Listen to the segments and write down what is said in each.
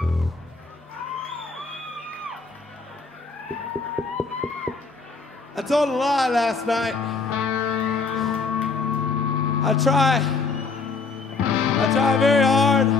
I told a lie last night. I try, I try very hard to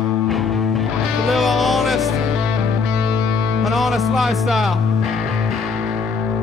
live an honest, an honest lifestyle.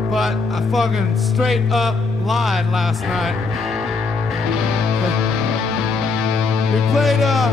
But I fucking straight up lied last night. we played, uh,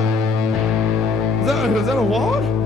is that a wall?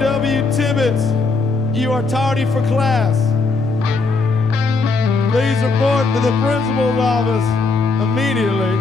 W. Tibbetts, you are tardy for class. Please report to the principal's office immediately.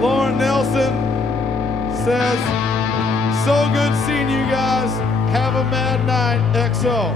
Lauren Nelson says, so good seeing you guys. Have a mad night, XO.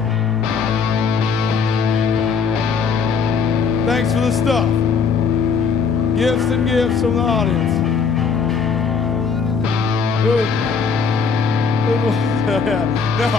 Thanks for the stuff. Gifts and gifts from the audience. Good. No, no,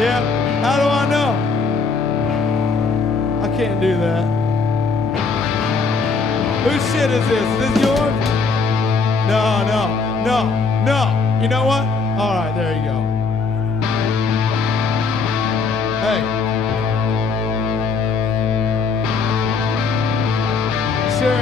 yeah. How do I know? I can't do that. Whose shit is this? Is this yours? No, no, no, no. You know what? All right, there you go. Hey.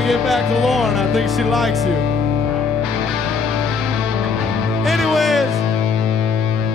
Sharon, get back to Lauren. I think she likes you. Anyways,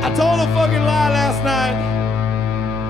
I told a fucking lie last night.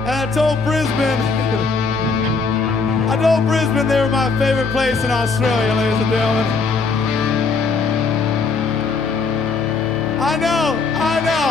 And I told Brisbane. I told Brisbane they were my favorite place in Australia, ladies and gentlemen. I know, I know.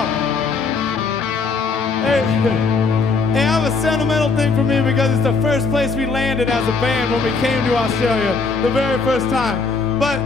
Hey, hey, I have a sentimental thing for me because it's the first place we landed as a band when we came to Australia, the very first time. But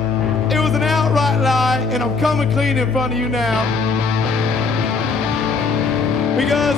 it was an outright lie, and I'm coming clean in front of you now. Because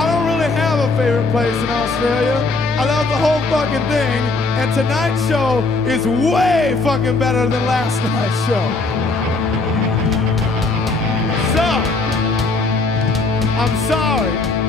I don't really have a favorite place in Australia. I love the whole fucking thing, and tonight's show is way fucking better than last night's show. So, I'm sorry.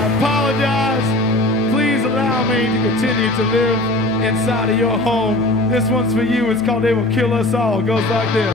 I apologize. Please allow me to continue to live inside of your home. This one's for you. It's called They Will Kill Us All. It goes like this.